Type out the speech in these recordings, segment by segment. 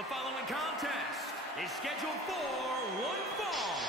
The following contest is scheduled for one fall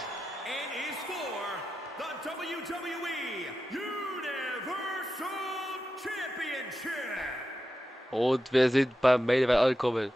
and is for the WWE Universal Championship. Und wir sind beim Main Event angekommen.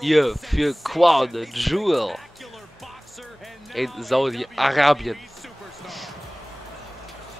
Hier für Crown Jewel in Saudi-Arabien.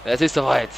Es ist soweit.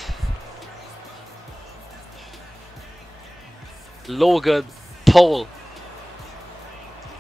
Logan Paul,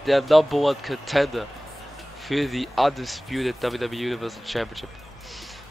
der Number One Contender für die Undisputed WWE Universal Championship.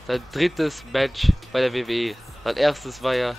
Sein drittes Match bei der WWE. Sein erstes war ja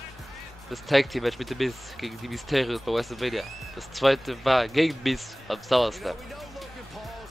das Tag Team Match mit dem Miz gegen die Mysterios bei WrestleMania. Das zweite war gegen Miz am SummerSlam.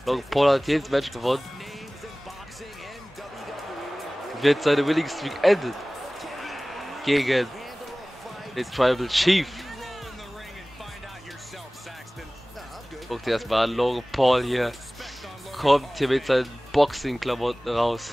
Logan Paul hat jedes Match gewonnen. Wird seine Winning Streak enden. Gegen den Tribal Chief. Guck dir das mal an, Logan Paul hier. Kommt hier mit seinen Boxing-Klamotten raus.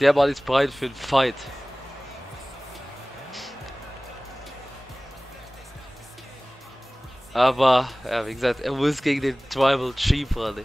Der Mann ist bereit für einen Fight. Aber, ja, wie gesagt, er muss gegen den Tribal Chief ran.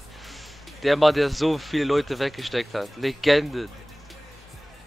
Der Mann, der so viele Leute weggesteckt hat. Legenden.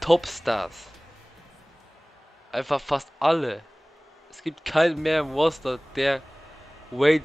Topstars. Einfach fast alle. Es gibt keinen mehr im Roster, der Wade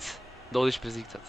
nicht besiegt hat.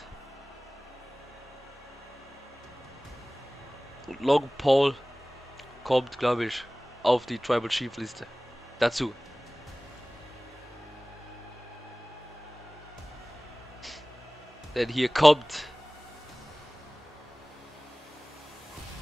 Und Logan Paul kommt, glaube ich, auf die Tribal Chief Liste. Dazu. Denn hier kommt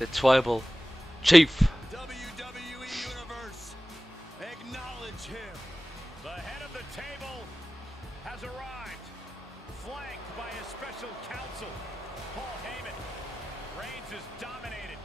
der Tribal Chief. Him. The head of the table has arrived, flanked by his special counsel, Paul Heyman. Reigns has dominated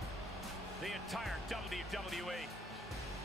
the entire WWE.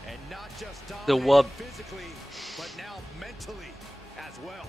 And not just The one- physically, but now mentally as well.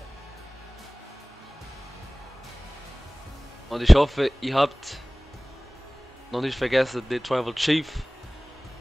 Und ich hoffe, ihr habt noch nicht vergessen, den Tribal Chief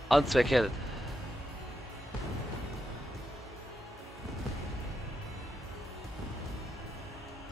anzuerkennen.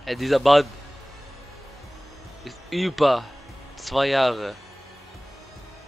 Ey, dieser Mann ist über zwei Jahre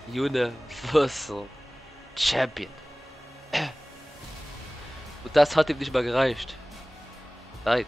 Universal Champion. Und das hat ihm nicht mal gereicht. Nein.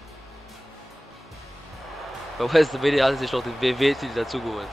Bei WrestleMania hat er sich noch den WWE-Titel dazu geholt.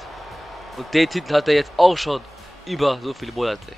Und den Titel hat er jetzt auch schon über so viele Monate.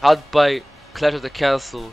Hat bei Clash of the Castle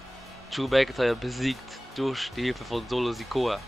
Drew McIntyre besiegt durch die Hilfe von Solo Sikoa.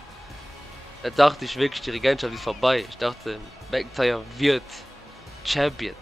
Da dachte ich wirklich, die Regentschaft ist vorbei. Ich dachte, McIntyre wird Champion.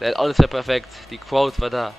Denn alles war perfekt. Die Crowd war da.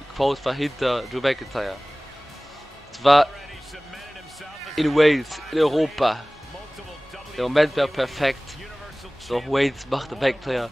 Die Crowd war hinter Drew McIntyre. Es war in Wales, in Europa. Der Moment war perfekt. Doch Wales machte McIntyre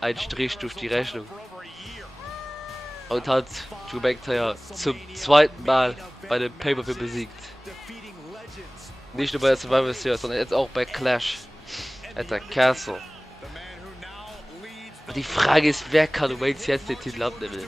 einen Strich durch die Rechnung und hat Drew McIntyre zum zweiten Mal bei dem Pay-Per-View besiegt. Nicht nur bei der Survivor Series, sondern jetzt auch bei Clash at the Castle. Und die Frage ist, wer kann Wales jetzt den Titel abnehmen?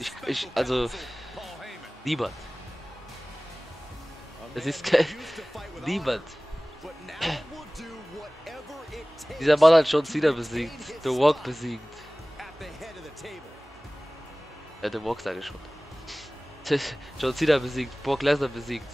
Ich, ich, also, niemand. Es ist kein, niemand. Dieser Mann hat John Cena besiegt, The Rock besiegt. At the head of the table. Ja, The Rock sage ich schon. John Cena besiegt, Brock Lesnar besiegt,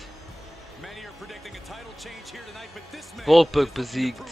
Goldberg besiegt.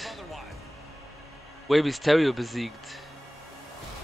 Rey Mysterio besiegt,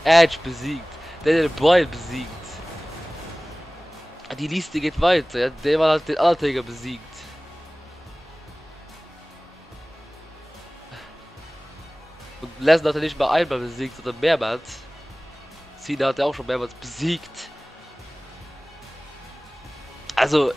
Edge besiegt, Daniel Bryan besiegt. Die Liste geht weiter, ja. Der Mann hat den Undertaker besiegt. Und Lesnar hat er nicht mal einmal besiegt, sondern mehrmals. Cena hat er auch schon mehrmals besiegt. Also,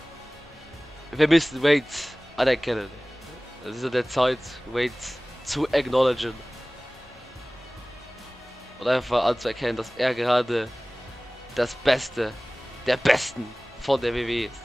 wir müssen Wade anerkennen. Es ist an der Zeit, Wade zu acknowledgen. Und einfach anzuerkennen, dass er gerade das Beste der Besten von der WWE ist.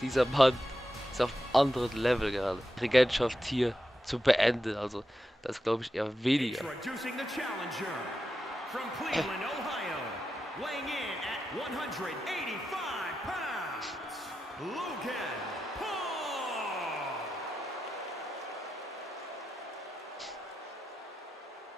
Dieser Mann ist auf einem anderen Level gerade. Regentschaft hier zu beenden, also das glaube ich eher weniger. Introducing the challenger from Cleveland, Ohio, weighing in at 185 pounds, Logan.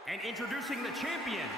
And introducing the champion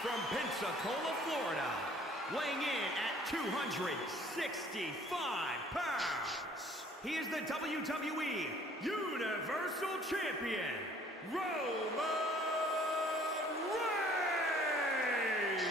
from Pensacola, Florida, weighing in at 265 pounds. He is the WWE Universal Champion, Roman Reigns.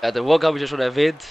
Ja, The Rock habe ich ja schon erwähnt.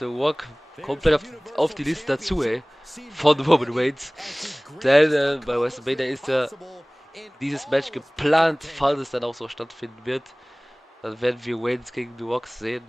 The Rock komplett auf, auf die Liste dazu, ey. Von Roman Reigns. Denn äh, bei WrestleMania ist ja dieses Match geplant, falls es dann auch so stattfinden wird. Dann werden wir Reigns gegen The Rock sehen.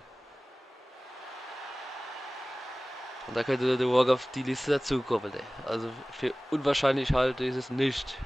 Und da könnte The Rock auf die Liste dazukommen, ey. Also für unwahrscheinlich halte ich es nicht.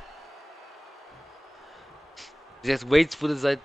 Jetzt Waits wurde seit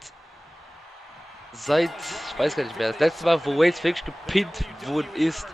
seit ich weiß gar nicht mehr. Das letzte Mal, wo Waits wirklich gepinnt worden ist,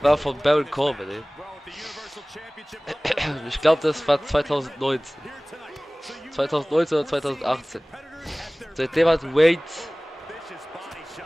war von Baron Corbin. Ey. Ich glaube, das war 2019. 2019 oder 2018. Seitdem hat Waits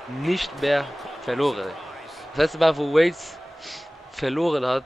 nicht mehr verloren. Ey. Das letzte Mal, wo Waits verloren hat,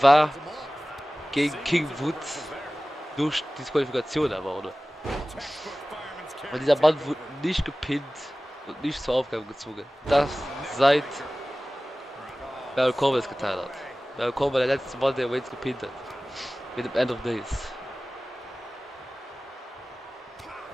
war gegen King Woods durch Disqualifikation aber, oder? Und dieser Mann wurde nicht gepinnt und nicht zur Aufgabe gezwungen. Das seit Baron Corbin es getan hat. Baron Corbin der letzte Mann, der Waynes gepinnt hat. Mit dem End of Days.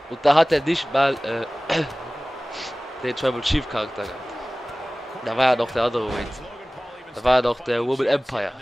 Und da hat er nicht mal äh, den Tribal Chief Charakter gehabt. Da war ja noch der andere Waynes. Da war ja noch der Woman Empire.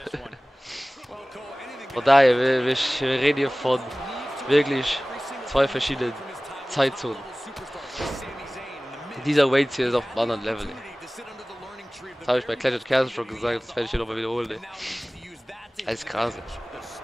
Von daher, wir, wir reden hier von wirklich zwei verschiedenen Zeitzonen. Dieser Waits hier ist auf einem anderen Level. Das habe ich bei Clash of Chaos schon gesagt, das werde ich hier nochmal wiederholen. Ey. Das ist krass. Das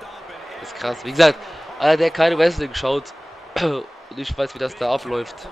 ist krass. Wie gesagt, einer, der keine Wrestling schaut und ich weiß, wie das da abläuft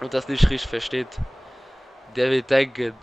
und das nicht richtig versteht, der wird denken,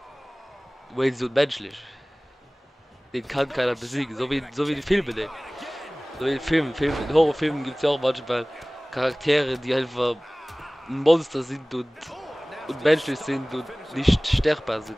Wayne ist unmenschlich. Den kann keiner besiegen. So wie, so wie die Filme, ey. So wie in Filmen. Filmen in Horrorfilmen gibt es ja auch manchmal Charaktere, die einfach ein Monster sind und, und menschlich sind und nicht sterbbar sind.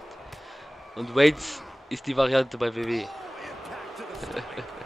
Und Waits ist die Variante bei WWE.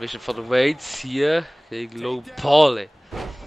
Mission von Waits hier gegen Logan Paul. ey.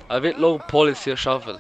Aber wird Paul es hier schaffen,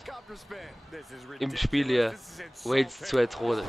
im Spiel hier Waits zu entthronen?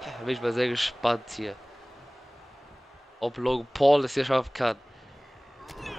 Da bin ich mal sehr gespannt hier. Ob Logan Paul es hier schaffen kann.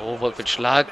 Oh, für ein Schlag.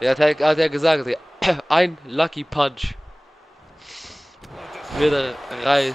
Er hat, ja- hat er gesagt, ein Lucky Punch. Würde reichen,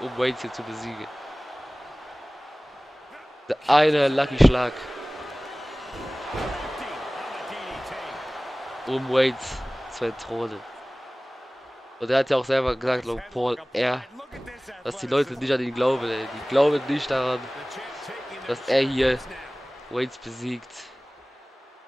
um Wayne hier zu besiegen. Der eine Lucky Schlag. Um Wade zu entthronen. Und er hat ja auch selber gesagt, Logan Paul, er, dass die Leute nicht an ihn glauben, ey. Die glauben nicht daran, dass er hier Wades besiegt.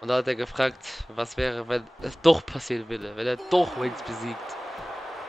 Und da hat er gefragt, was wäre, wenn es doch passieren würde, wenn er doch Wades besiegt.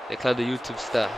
Der kleine YouTube-Star.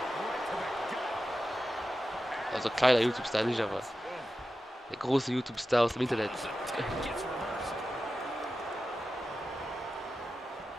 Also kleiner YouTube-Star nicht, aber der große YouTube-Star aus dem Internet.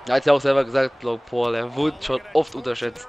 Er hat ja auch selber gesagt, Logan Paul, er wurde schon oft unterschätzt.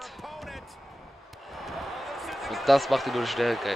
Und das macht ihn nur stärker.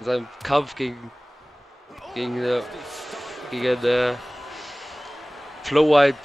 In seinem Kampf gegen gegen äh, gegen äh, Flo White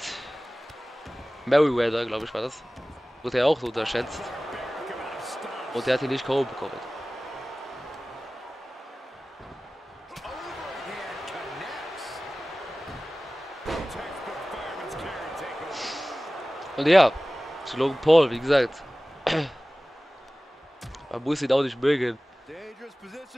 Merriweather, glaube ich, war das. Wurde er auch so unterschätzt. Und er hat ihn nicht K.O. bekommen. Und ja, zu Logan Paul, wie gesagt. Man muss ihn auch nicht mögen.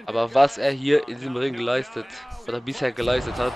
Aber was er hier in diesem Ring geleistet, oder bisher geleistet hat,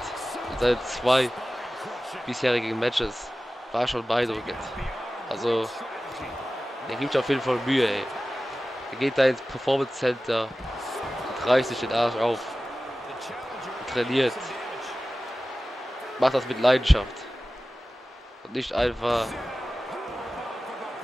in seinen zwei bisherigen Matches, war schon beeindruckend. Also, der gibt auf jeden Fall Mühe, ey. Er geht da ins Performance Center und reißt sich den Arsch auf. Trainiert. Macht das mit Leidenschaft. Und nicht einfach,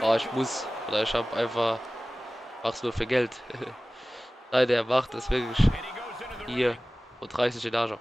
oh, ich muss, oder ich hab einfach, mach's nur für Geld. Nein, der macht es wirklich hier und reißt sich den Arsch auf.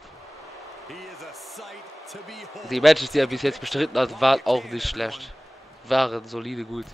Die Matches, die er bis jetzt bestritten hat, waren auch nicht schlecht. Waren solide gut.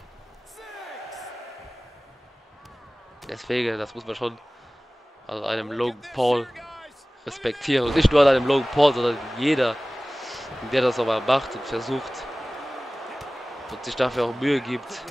Deswegen, das muss man schon an einem Logan Paul respektieren. Und nicht nur an einem Logan Paul, sondern jeder, der das aber macht und versucht und sich dafür auch Mühe gibt.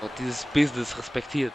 Und dieses Business respektiert.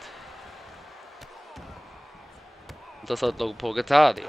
Und das hat Logan Paul getan. Ja.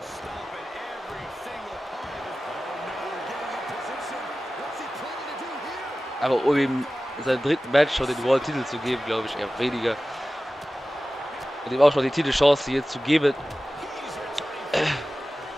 Aber um ihm seinen dritten Match schon den World-Titel zu geben, glaube ich eher weniger. Und ihm auch schon die Titelchance hier zu geben,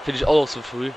finde ich auch noch zu früh.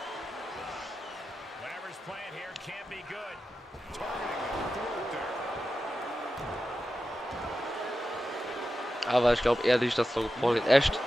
Aber ich glaube eher nicht, dass Logan Paul den echt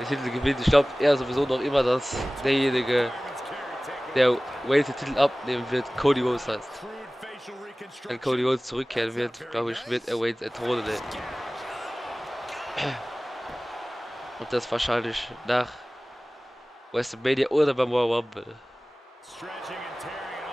den Titel gewinnt. Ich glaube eher sowieso noch immer, dass derjenige, der Wade den Titel abnehmen wird, Cody Rhodes heißt. Wenn. Cody Rhodes zurückkehren wird, glaube ich, wird er Wade entthronen. Und das wahrscheinlich nach WrestleMania oder beim Royal Rumble.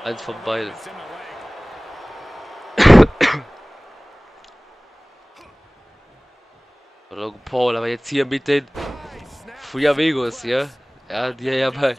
Eins von beiden. Logan Paul, aber jetzt hier mit den. Free Amigos hier. Ja, die er ja bei,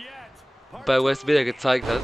bei WrestleMania gezeigt hat.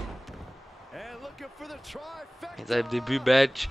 In seinem Debütmatch.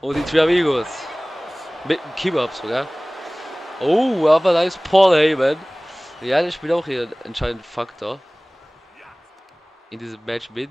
Und die Three Amigos. Mit einem Keep-Up sogar. Oh, aber da ist Paul Heyman. Ja, der spielt auch hier einen entscheidenden Faktor. In diesem Match mit.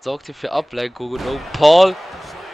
Sorgt hier für Ablenkung und Paul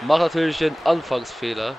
macht natürlich den Anfangsfehler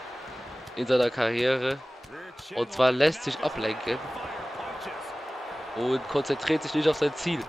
in seiner Karriere. Und zwar lässt sich ablenken und konzentriert sich nicht auf sein Ziel.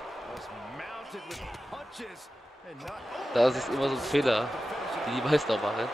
Das ist immer so ein Fehler, die die meisten auch machen.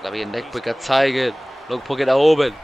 Hier einen Neckbreaker zeigen. Paul geht nach oben.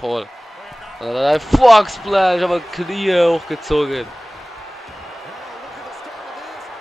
Paul. Und dann ein Frog Splash, aber Knie hochgezogen.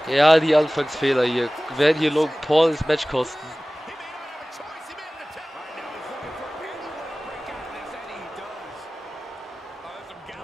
Ja, die Anfangsfehler hier. Werden hier Logan Paul das Match kosten.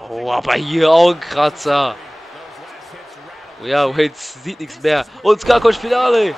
Oh, Oh, aber hier auch ein Kratzer. Those last hits rattled. Ja, Wade sieht nichts mehr. Und Skarkosch Finale.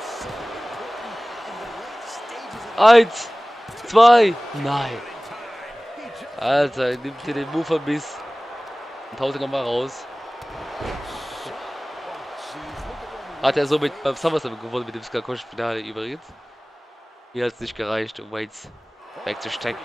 Eins, zwei, nein. Alter, er nimmt hier den Move Biss und haut ihn nochmal raus. Hat er somit beim SummerSlam gewonnen mit dem Skarkosch Finale übrigens. Hier hat es nicht gereicht, um Wades wegzustecken.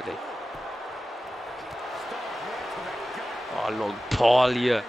Oh, Long Paul hier.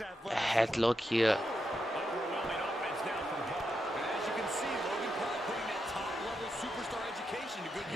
Good use.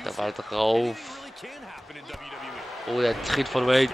Dabei here. drauf. Anything really can happen in WWE. Oh, der Tritt von Wade.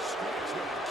Scratch with a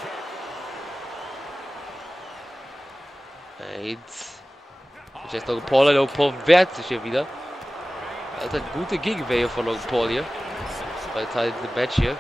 kick. Eins. Und jetzt Logan Paul. Logan Paul wehrt sich hier wieder. Alter, gute Gegenwehr hier von Logan Paul hier. Bei Teil dem Match hier.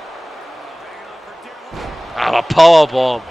Aber Powerbomb.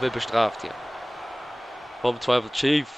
Wird bestraft hier. Vom Tribal Chief.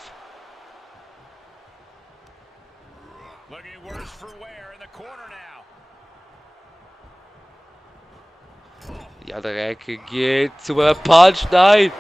Die andere Ecke geht zu Punch. Nein.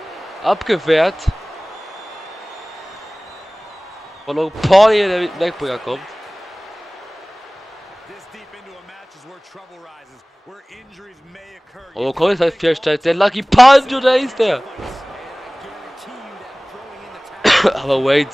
Abgewehrt. Von Paul der mit dem Neckbreaker kommt. Oh, halt feststellt. Der Lucky Punch, oder ist der? Aber wait.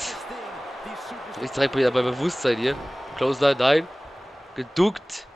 Ich direkt bei Bewusstsein hier. Close line, nein. Geduckt.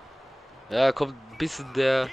Ja, kommt ein bisschen der.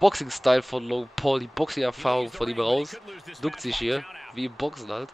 Boxing-Style von Logan Paul, die Boxing-Erfahrung von ihm raus. Duckt sich hier, wie im Boxen halt.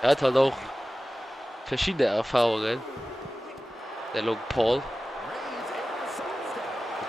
Er hat halt auch verschiedene Erfahrungen. Der Logan Paul.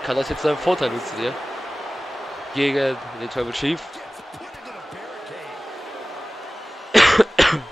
Kann das jetzt seinen Vorteil nutzen hier. Gegen den Tribal Chief. Barricade.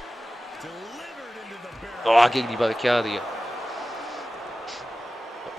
Oh, gegen die Barrikade hier.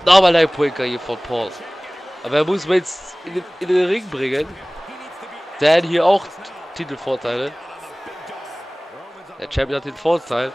Nochmal ein Breaker hier von Paul. Aber er muss jetzt in den, in den Ring bringen. Der hier auch Titelvorteile. Der Champion hat den Vorteil.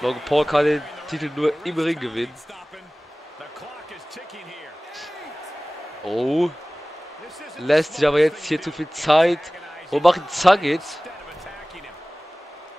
Logan Paul kann den Titel nur im Ring gewinnen. Oh. Lässt sich aber jetzt hier zu viel Zeit. Und macht einen Zack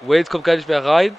Wade kommt gar nicht mehr rein.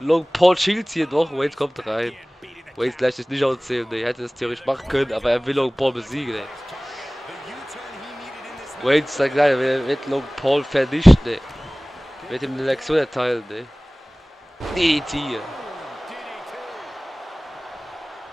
Logan Paul shields hier noch. Wade kommt rein. Wade lässt sich nicht auszählen. Ne. Hätte das theoretisch machen können, aber er will Logan Paul besiegen. Ne. Wade sagt, nein, er wird Logan Paul vernichten. Ne. Wird ihm eine Lektion erteilen. Ne. DT.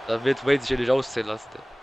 Da wird Wade sich ja nicht auszählen lassen. Ne.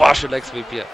Boah, schon Ex-VP. hier.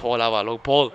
Paul aber, Long Paul.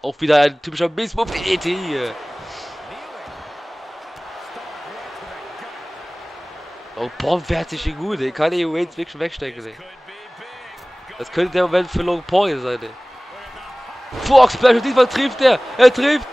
Auch wieder ein typischer Beast-Move, die ET hier. Oh, Paul wehrt sich gut, ey. Kann die Waits wirklich wegstecken, ey. Das könnte der Moment für Long Paul hier sein, ey. Fox Splash diesmal trifft er. Er trifft.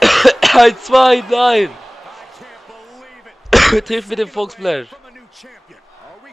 1, 2, nein. Trifft mit dem Fox Splash.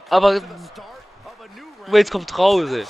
Aber Waits kommt raus, ey.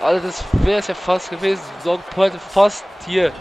Also das wäre es ja fast gewesen. Paul hätte fast hier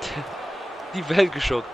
die Welt geschockt.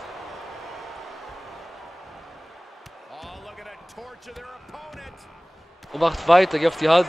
Und macht weiter, geh auf die Hand.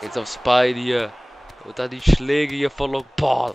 Jetzt auf Spine hier. Und dann die Schläge hier von Long Paul.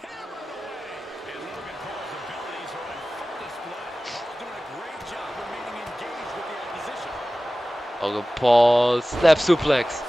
Logan Paul, Snap Suplex.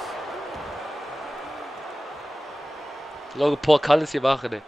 Logan Paul kann es hier machen, ey.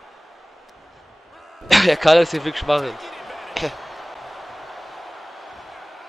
er kann es hier wirklich machen.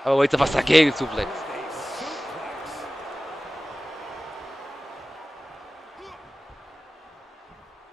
Aber jetzt was dagegen Suplex.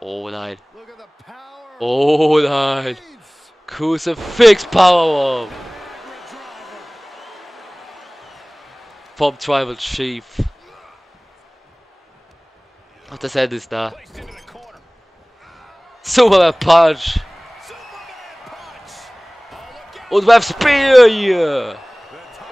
Oh nein. Oh nein. Crucifix Powerbomb. Vom Tribal Chief. Ach, das Ende ist da. Superman Punch. Und Web Spear hier.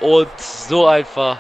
Und so einfach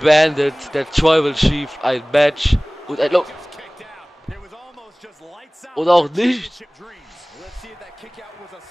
beendet der Tribal Chief ein Match und ein Lo Und auch nicht.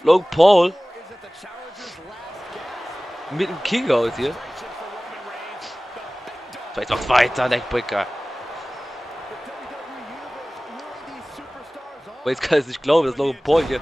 Long Paul mit dem King aus hier. Vielleicht noch weiter, Neckbreaker. Aber jetzt kann ich nicht glauben, dass Logan Paul hier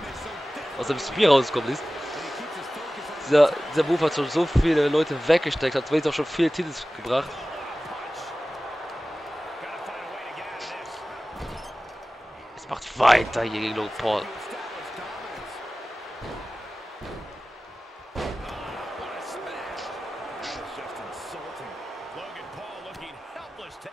aus dem Spear rausgekommen ist. Dieser, dieser Move hat schon so viele Leute weggesteckt, hat jetzt auch schon viele Titel gebracht. Es macht weiter hier gegen Logan Paul.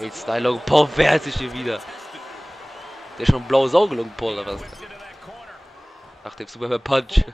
Wait, Style Logan Paul wehrt sich hier wieder. Der ist schon blaue Sau gelungen, Paul, oder was? Nach dem Superman Punch.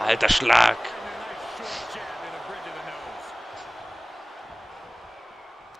Alter Schlag.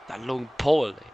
Dann Logan Paul, ey.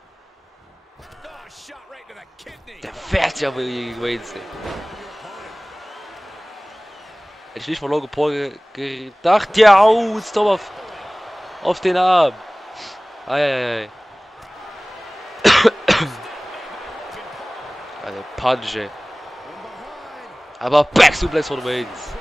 Der fährt ja wohl gegen Waynes, ey. Hätte ich nicht von Logan Paul gedacht. Ja, au, jetzt doch auf, auf den Arm. Eieiei. Also Punch, ey. Aber Back Suplex von Waynes.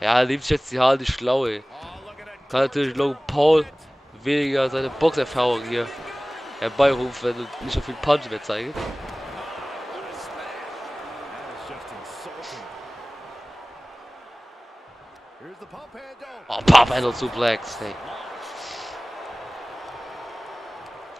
Ja, nimmt jetzt die Haare nicht schlau, ey. Kann natürlich Logan Paul weniger seine Boxerfahrung hier herbeirufen, wenn er nicht so viel Punch mehr zeigt. Oh, Pop Handle Suplex, ey.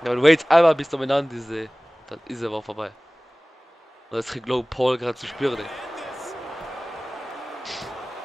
Ja, wenn Wade einmal bis dominant ist, ey, dann ist er aber auch vorbei. Und das kriegt Logan Paul gerade zu spüren, ey.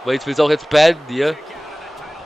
Wade will es auch jetzt beenden hier.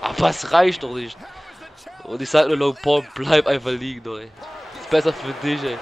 Aber es reicht doch nicht. Und ich sag nur Logan Paul, bleib einfach liegen, doch, ey. Ist besser für dich, ey.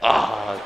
Ah.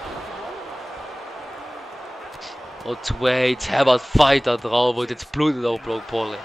Und Wade, Herbert Fighter drauf und jetzt blutet auch Logan Paul, ey.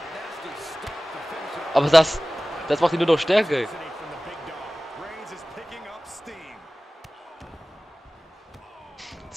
Aber das, das macht ihn nur noch stärker, ey.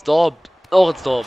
Stop. Noch ein Stop.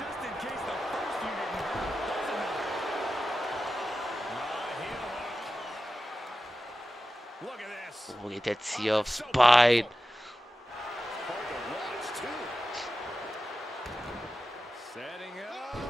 Oh, geht jetzt hier aufs Bein.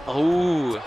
Oh.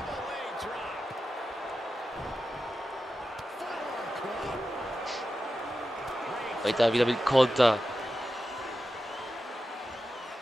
Weiter wieder mit Konter.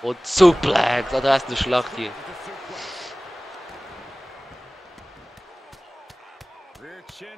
Und Suplex. Oh, da ist eine Schlacht hier.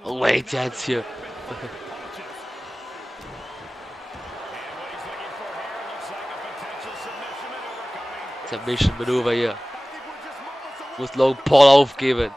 Oh, wait, jetzt hier. Submission Manöver hier. Muss Logan Paul aufgeben.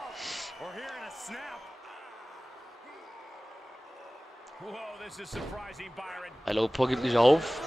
Hallo, Paul gibt nicht auf.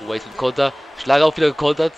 Wade und Konter. Schlag auch wieder gekontert.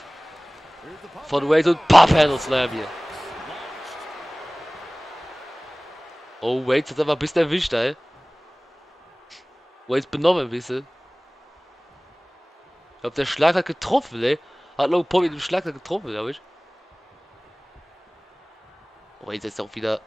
Von Wade und Puff Handle Slam hier. Oh, Wade hat einfach ein bisschen erwischt, ey. Wade benommen ein bisschen. Ich glaube, der Schlag hat getroffen, ey. Hat Logan Paul mit dem Schlag getroffen, glaube ich. Oh, jetzt ist auch wieder.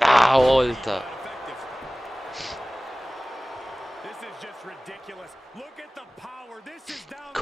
Ah, Alter.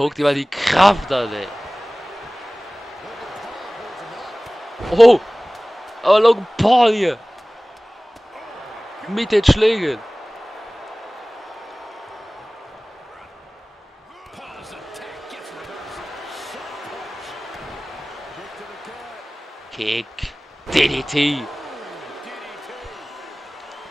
Guck dir mal die Kraft an, ey. Oh! Aber Logan Paul hier. Mit den Schlägen. Kick. DDT.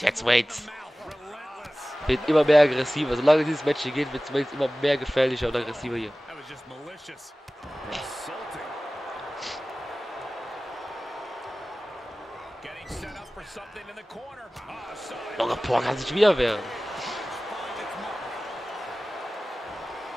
Jetzt wait. Wird immer mehr aggressiver. Solange dieses Match hier geht, wird es immer mehr gefährlicher und aggressiver hier. Longer Paul kann sich wieder wehren.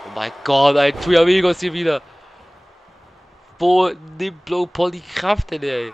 Oh mein Gott, ein Three Amigos hier wieder. Wo nimmt Logan Paul die Kraft denn, ey?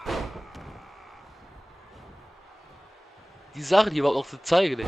Die Sachen hier überhaupt noch zu zeigen, ey.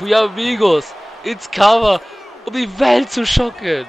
Three Amigos ins Cover, um die Welt zu schocken.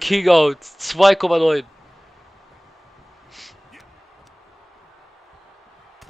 King Out 2,9.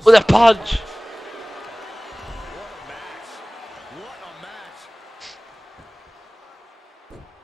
Und der Punch.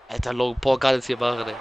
Alter, Logan Paul kann es hier machen, ey.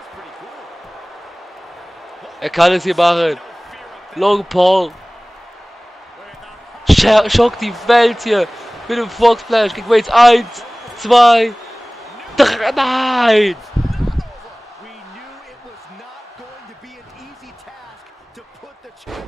Er kann es hier machen. Logan Paul. Schockt die Welt hier. Mit dem Fox Splash gegen Waits. Eins, zwei, drei. Nein!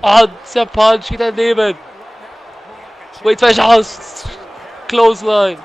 Und der Punch geht daneben. Waits weicht aus. Close line.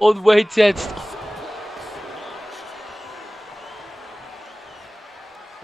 Und Wade jetzt.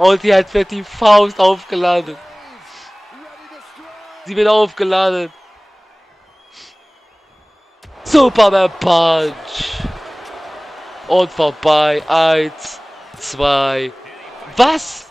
Und jetzt wird die Faust aufgeladen. Sie wird aufgeladen. Superman Punch. Und vorbei. Eins, zwei. Was?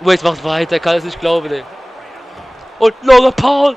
Wade macht weiter, kann es nicht glauben, ey. Und Logan Paul.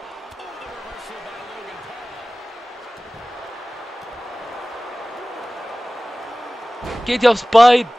Geht ja aufs Bein.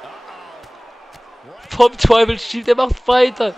Vom Tribal Shield, der macht weiter.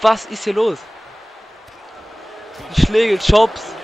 Was ist hier los? Die Schläge, Chops.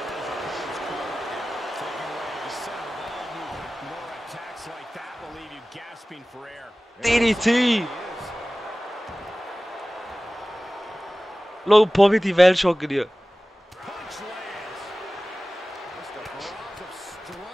DDT! Logan Paul wird die Welt schocken hier.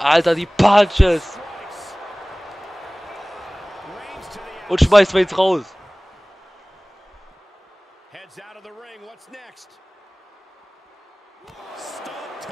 Alter, die Punches. Und schmeißt raus. Ring. What's next?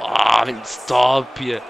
Ah, mit dem Stomp hier.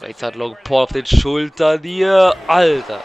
Reigns hat Logan Paul auf den Schultern hier. Alter.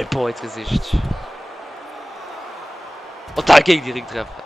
Elbow ins Gesicht. Und da gegen die Ringtreffer.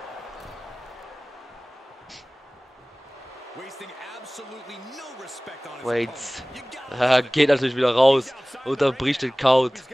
Gotta äh, geht natürlich wieder raus. Unterbricht den Count.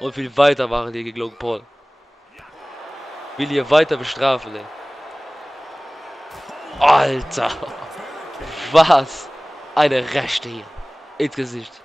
Und will weitermachen hier gegen Logan Paul. Will hier weiter bestrafen, ey. Alter. Was? Eine Rechte hier. Ins Gesicht.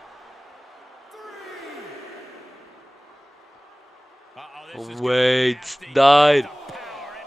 Uh-oh, this is Wait, nein.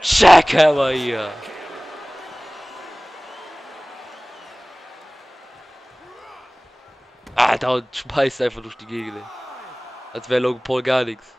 Jackhammer hier. Alter, und schmeißt einfach durch die Gegend. ey. Als wäre Logan Paul gar nichts.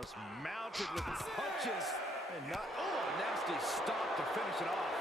Just mounted with punches and not oh a nasty stop to finish it off.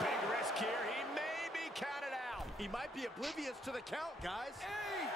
Big risk here. He may be counted out. He might be oblivious to the count, guys. Eight.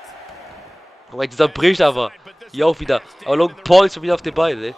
Aber dieser bricht aber. Hier auch wieder. Aber Logan Paul ist schon wieder auf den Beinen, ey.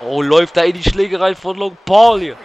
Oh, läuft da in die Schlägerei von Logan Paul hier.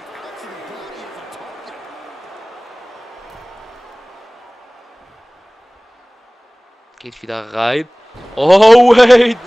Geht wieder rein. Oh, wait!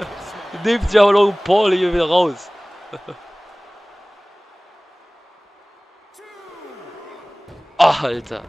Nimmt sich aber Logan Paul hier wieder raus. Alter.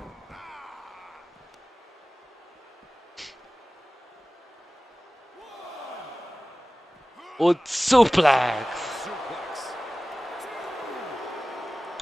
Und Suplex.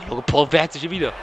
Logan Paul wehrt sich wieder.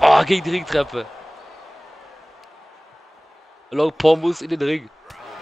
Oh, gegen die Ringtreppe. Logan Paul muss in den Ring.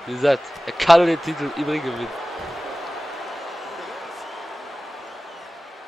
Wie gesagt, er kann nur den Titel im Ring gewinnen.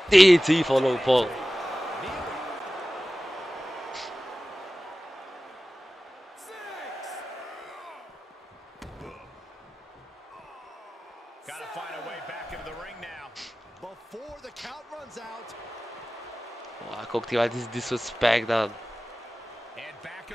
DDT von Logan Paul. Gotta find a way back into the ring now. Before the count runs out. Boah, guck dir mal diesen Disrespect an.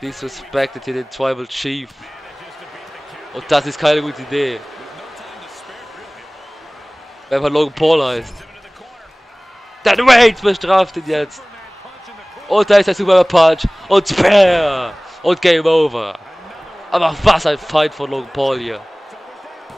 Disrespectet hier den Tribal Chief. Und das ist keine gute Idee. Wenn man Logan Paul heißt. Dann Reigns bestraft ihn jetzt. Und da ist der Superman Punch. Und Spear. Und Game Over. Aber was ein Fight von Logan Paul hier.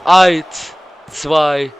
Eins, zwei.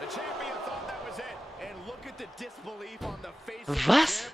Was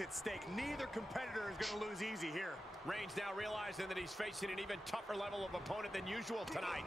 at stake. Neither competitor is going to lose easy here. Reigns now realizing that he's facing an even tougher level of opponent than usual tonight.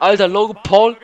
Alter, Logan Paul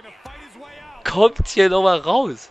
kommt hier nochmal raus.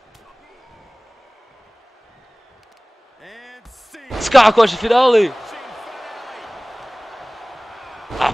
Scar Crush Finale.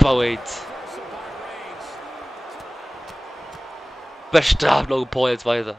Reigns. Bestraft Logan Paul jetzt weiter.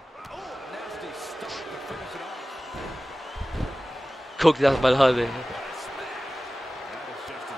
Guck dir das mal an, ey.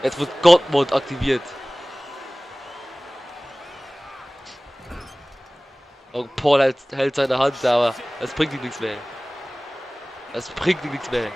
Jetzt wird Gottmode aktiviert. Logan Paul hält, hält seine Hand aber das bringt ihm nichts mehr. Das bringt ihm nichts mehr.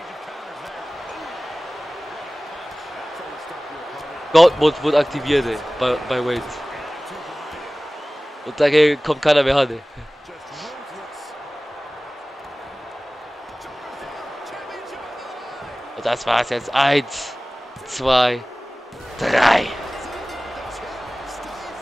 Gottmode wird aktiviert, ey, bei, bei Wade. Und dagegen kommt keiner mehr an, ey. Und das war's jetzt. Eins, zwei, drei.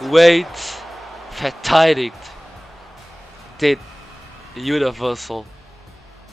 Wade verteidigt den Universal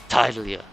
Title hier.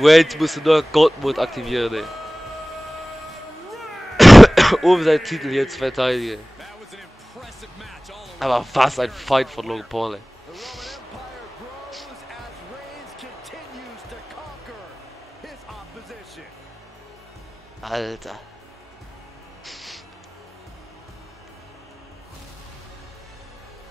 Wade musste nur Gottmode aktivieren, ey. um seinen Titel hier zu verteidigen. Aber was ein Fight von Logan Paul, ey. Alter.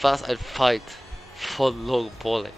Was ein Fight von Logan Paul. ey.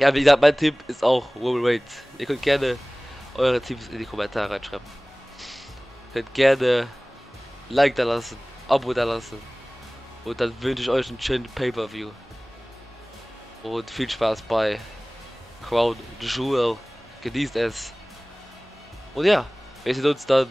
Ja, wie gesagt, mein Tipp ist auch Roman Reigns. Ihr könnt gerne eure Tipps in die Kommentare reinschreiben. Könnt gerne Like da lassen, Abo da lassen. Und dann wünsche ich euch einen schönen Pay-Per-View. Und viel Spaß bei Crown Jewel. Genießt es. Und ja, wir sehen uns dann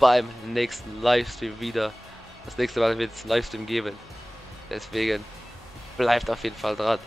beim nächsten Livestream wieder. Das nächste Mal wird es einen Livestream geben. Deswegen bleibt auf jeden Fall dran.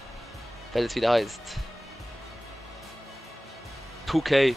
Wenn es wieder heißt 2K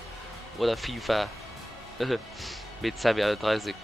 oder FIFA mit Sammy 31.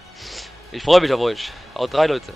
Ich freue mich auf euch. Haut rein, Leute.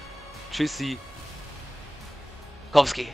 Tschüssi. Kowski.